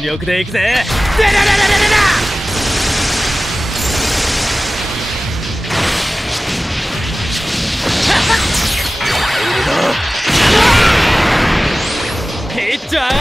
全力でいくぜ。デララララララピッチ上がり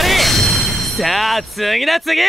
さあ次だ次。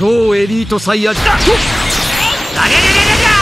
超エリートサイヤ人。だとダリャリャリャ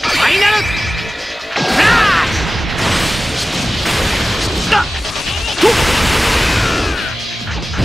ファイナルフラッシュだと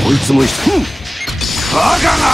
こいつも一緒バカな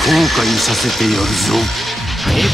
後悔させてやるぞ。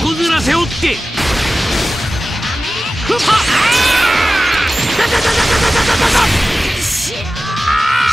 猫面背負ってふっ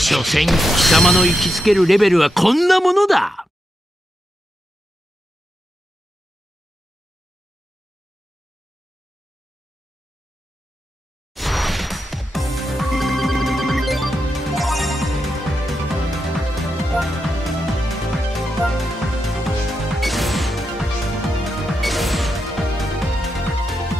所詮貴様の行きつけるレベルはこんなものだ。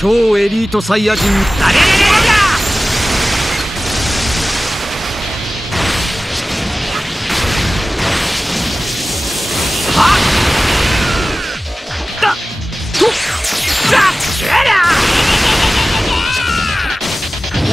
超エリートサイヤ人。ダリャリャリャリャ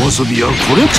お遊びはこれか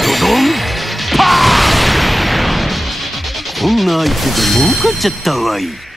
ドドンパーこんな相手で儲かっちゃったわい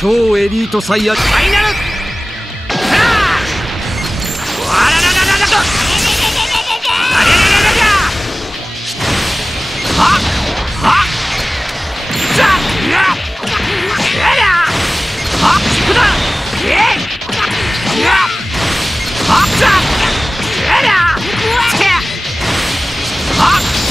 超エリートサイヤファイナル！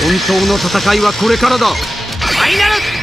本当の戦いはこれからだ。ファイナル！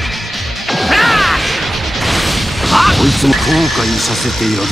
こいつも後悔させてやるぞ。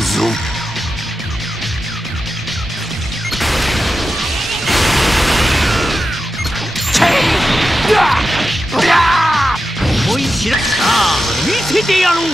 思い知らさあ見せてやろう。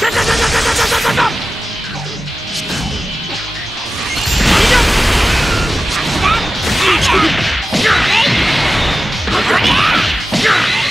ダダダダダダダダダ消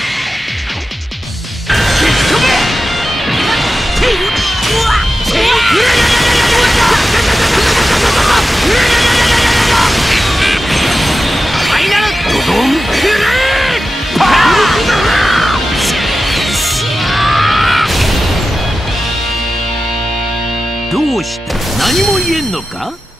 있나?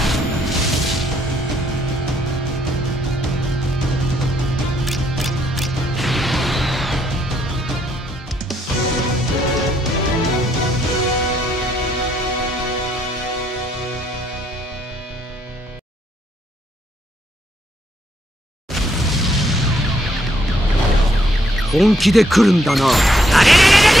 本気で来るんだな。あれれれれ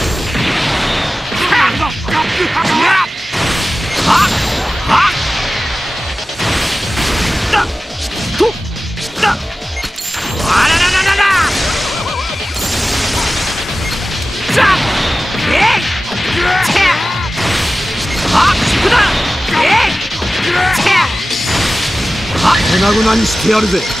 れにしてやるぜ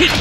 お前の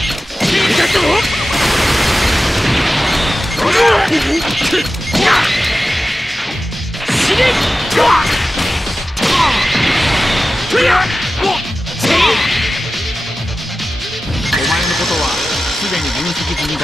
ことはすでに分析済みだ。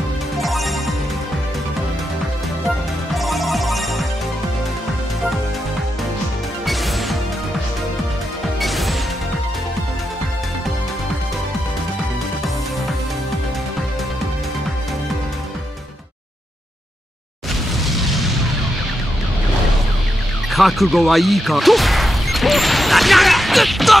覚悟はいいか。と。何やらっと。は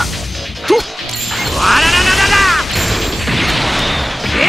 っと。わらららららえ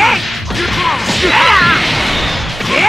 え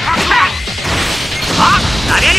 はっはっっっ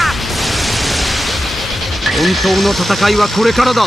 っ本当の戦いはこれからだ。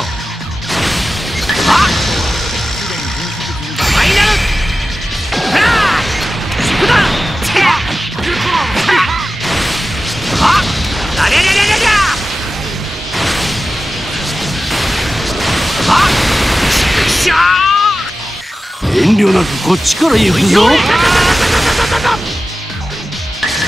遠慮なくこっちから行くぞ。さ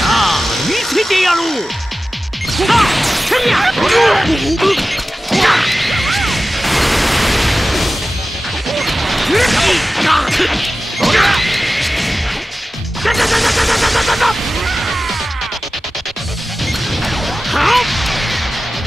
あ見せてやろう。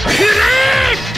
Hooray!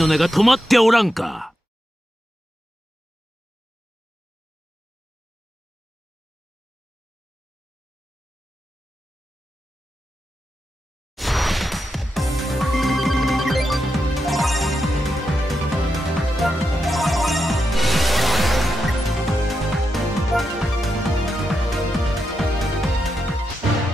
の根が止まっておらんか。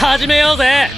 始めようぜ。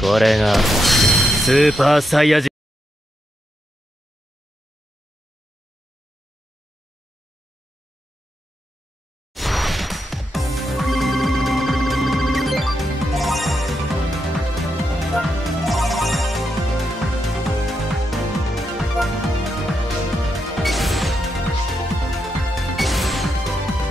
これがスーパーサイヤ人。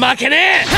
は負けねえ。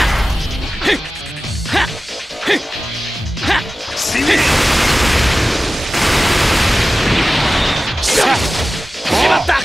しまった。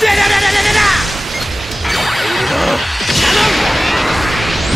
でららららら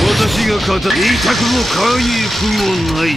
私が語り痛くも快くもないい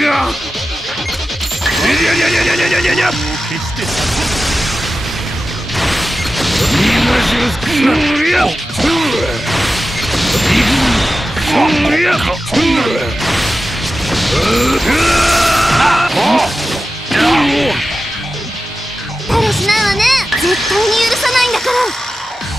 やい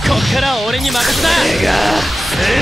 ここから俺に任せスー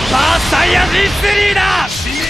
パーサイヤ人3だ。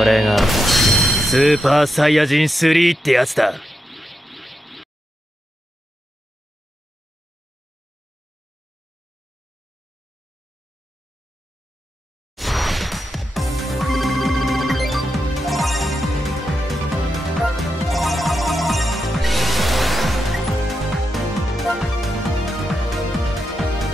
これがスーパーサイヤ人3ってやつだ。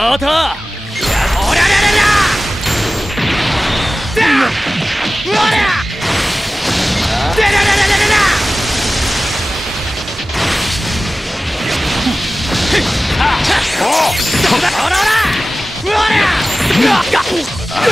上等おりゃりゃりゃりゃでうわりゃでりゃりゃりゃりゃりゃおら。ら。うわりゃうわっうわこ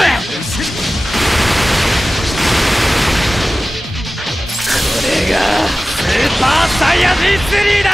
れがスーパーサイヤ人3だ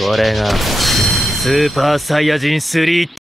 これが。スーパーサイヤ人3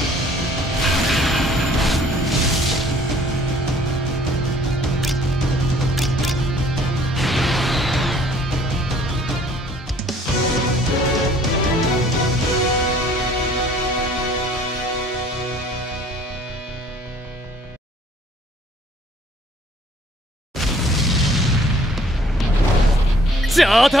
上等お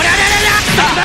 りゃりゃりゃりゃ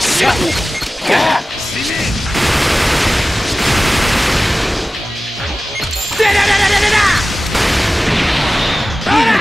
でりゃりゃりゃりゃりゃほら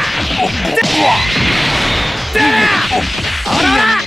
ででりゃほらこれが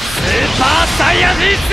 スーパーサイヤ人ス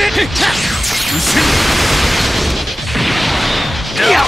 いや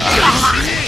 何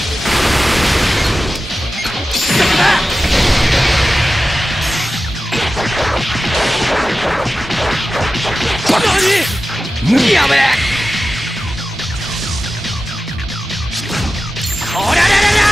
やめおりゃりゃりゃりゃ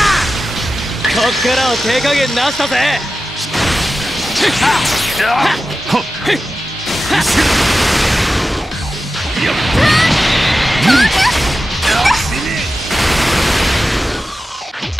こっからは手加減なしたぜ。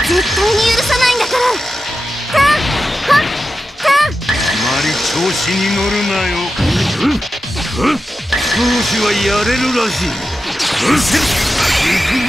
絶対に許さないんだから。調子に乗るなよ。うん？うん？少しはやれるらしい。うん？せ幾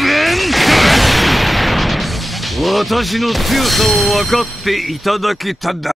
分私の強さを分かっていただけただ。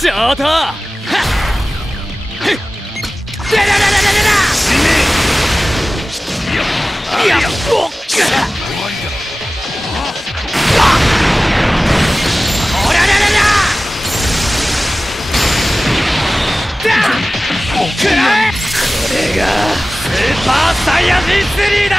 上等はっへっでらららららら死ねいやおっおららららだ食らえこれがスーパーサイヤ人3だ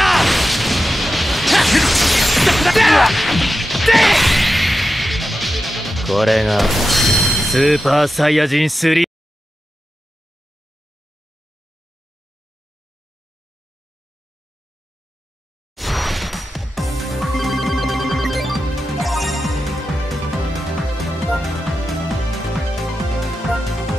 これが。スーパーサイヤ人3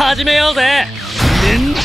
始めようぜ。んた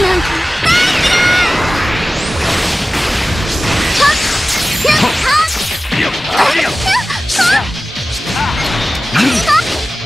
なんか大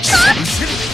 嫌い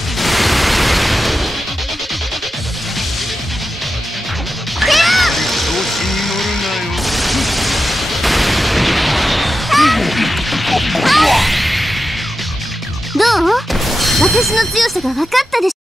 私の強さが分かったでしょ？